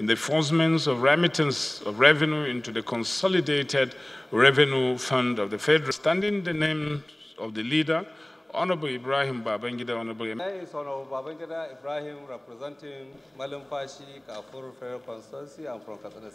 in the enforcement of remittance of revenue into the consolidated revenue fund of the federal. Standing the name of the leader, Honorable Ibrahim Babangida, Honorable Honorable Babangida Ibrahim, representing Malam Fashi, Kafur Federal Constituency. I'm from Katsina.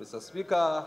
Mr. Speaker,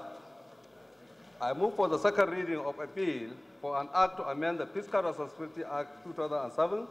I move for the second reading of a bill for an act to amend the Fiscal Responsibility Act 2007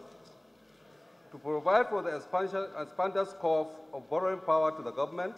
to provide for the expansion, expanded scope of borrowing power to the government,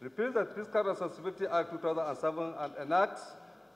repeal the Fiscal Responsibility Act 2007 and enact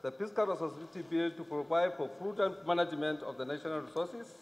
the Fiscal Responsibility Bill to provide for prudent management of the national resources,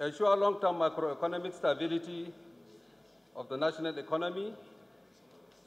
ensure long-term macroeconomic stability of the national economy,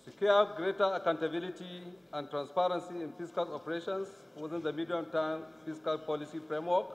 secure greater accountability and transparency in fiscal operations within the medium-term fiscal policy framework,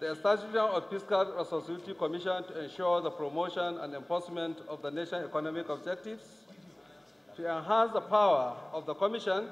the establishment of Fiscal Responsibility Commission to ensure the promotion and enforcement of the national economic objectives, to enhance the power of the Commission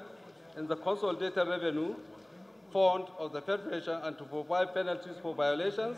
in the consolidated revenue fund of the Federation and to provide penalties for violations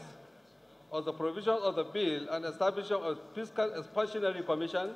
of the provisions of the bill and establishment of Fiscal Expansionary Commission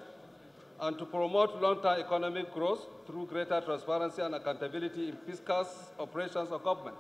and to promote long-term economic growth through greater transparency and accountability in fiscal operations of government.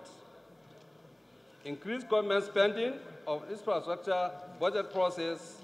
Increase government spending of infrastructure, budget process,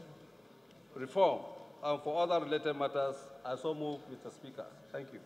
reform, and for other related matters, I so move, Mr. Speaker. Thank you.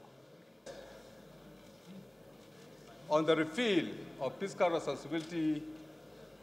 On the repeal of Fiscal Responsibility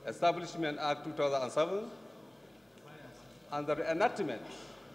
Establishment Act 2007 and the enactment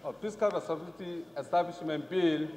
of Fiscal Responsibility Establishment Bill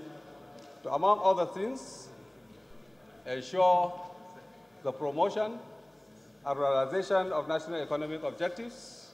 to, among other things, ensure the promotion and realization of national economic objectives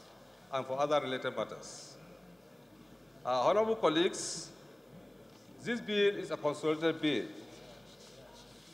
and for other related matters. Uh, honorable colleagues, this bill is a consolidated bill.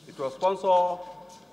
It was sponsored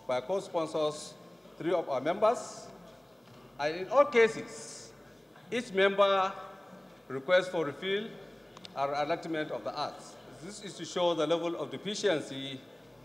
by co-sponsors, three of our members, and in all cases, each member requests for repeal or enactment of the act. This is to show the level of deficiency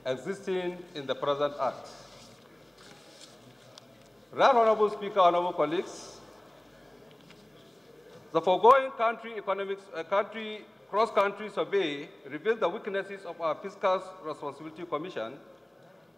existing in the present act. Right Honorable Speaker, Honorable colleagues, the foregoing country economics, uh, country cross-country survey revealed the weaknesses of our Fiscal Responsibility Commission,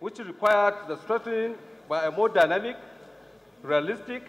which required the strengthening by a more dynamic, realistic,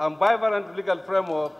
and vibrant legal framework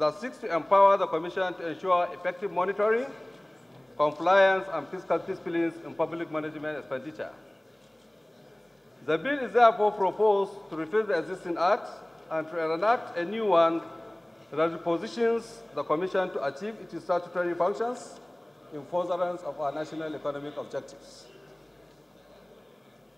that seeks to empower the Commission to ensure effective monitoring, compliance, and fiscal disciplines in public management expenditure. The bill is therefore proposed to repeal the existing act and to enact a new one that repositions the Commission to achieve its statutory functions in furtherance of our national economic objectives.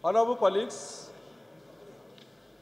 Honorable colleagues,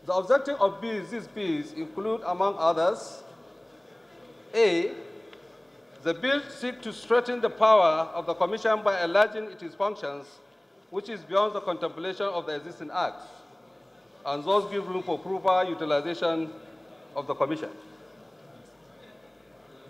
the objective of bills, these bills include, among others, A, the bill seeks to strengthen the power of the Commission by enlarging its functions, which is beyond the contemplation of the existing acts, and thus give room for proper utilization of the Commission.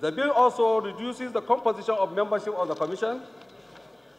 The bill also reduces the composition of membership of the Commission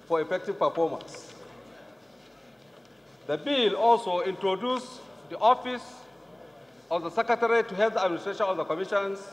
for effective performance. The bill also introduced the office of the Secretary to head the administration of the commissions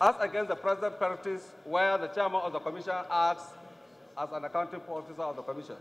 as against the present practice where the chairman of the commission acts as an accounting officer of the commission.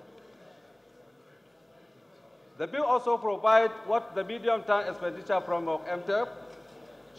The bill also provides what the medium-term expenditure framework MTEF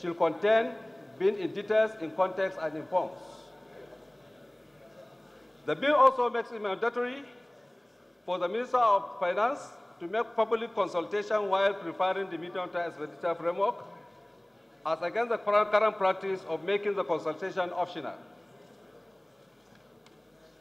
should contain, being in details, in context, and in forms. The bill also makes it mandatory for the Minister of Finance to make public consultation while preparing the medium-term expenditure framework as against the current practice of making the consultation optional.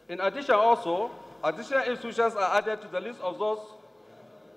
In addition also, additional institutions are added to the list of those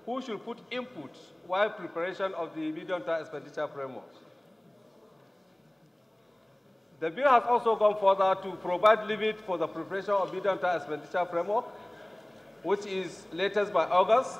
who should put input while preparation of the medium-term expenditure framework. The bill has also gone further to provide limit for the preparation of medium-term expenditure framework, which is latest by August,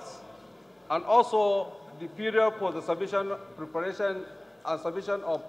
and also the period for the submission, preparation, and submission of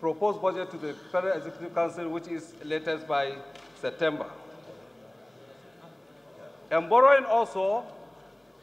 proposed budget to the Federal Executive Council, which is latest by September. And borrowing also,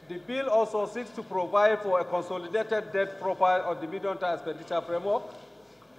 the bill also seeks to provide for a consolidated debt profile of the medium-term expenditure framework,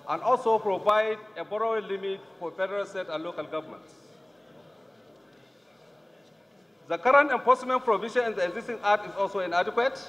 and also provide a borrowing limit for federal, state, and local governments. The current enforcement provision in the existing act is also inadequate,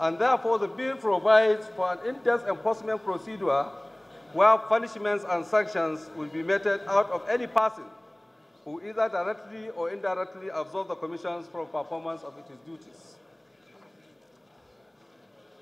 and therefore the bill provides for an in-depth enforcement procedure where punishments and sanctions will be meted out of any person who either directly or indirectly absolve the Commission from performance of its duties.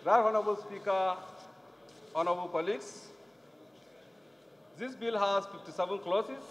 Right Honorable Speaker, honorable colleagues, this bill has 57 clauses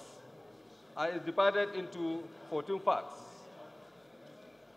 and is divided into 14 parts.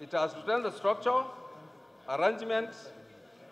It has retained the structure, arrangement,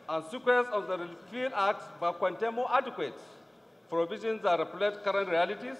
and sequence of the Repeal Act contain more adequate provisions that reflect current realities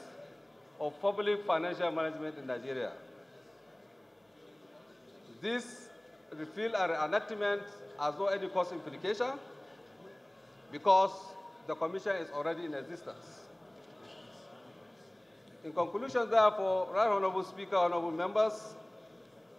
of public financial management in Nigeria. This repeal and enactment has no any cost implication because the commission is already in existence. In conclusion, therefore, Right Honorable Speaker, Honorable Members,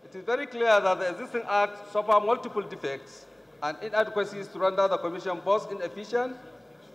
it is very clear that the existing Act suffers multiple defects and inadequacies to render the Commission both inefficient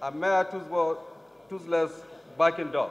and mere toothless backing dog.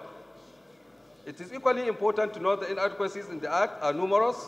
It is equally important to note the inadequacies in the Act are numerous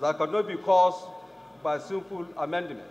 that cannot be caused by simple amendment.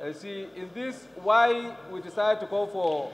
And see, in this, why we decided to call for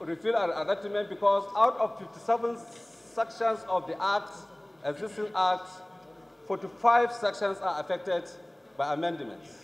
repeal and enactment, because out of 57 sections of the Act, existing Act, 45 sections are affected by amendments.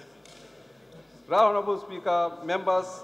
Right Honorable Speaker, members,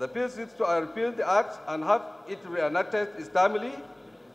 the bill seeks to repeal the Act and have it reenacted is timely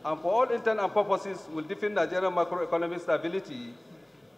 and for all intents and purposes will defend Nigerian macroeconomic stability.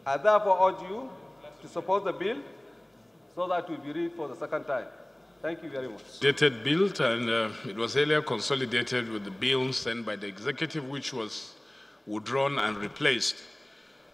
I therefore urge you to support the bill so that it will be read for the second time. Thank you very much. Dated bill, and uh, it was earlier consolidated with the bill sent by the executive, which was withdrawn and replaced.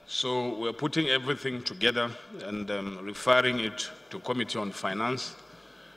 So we're putting everything together and um, referring it to Committee on Finance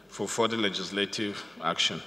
for further legislative action.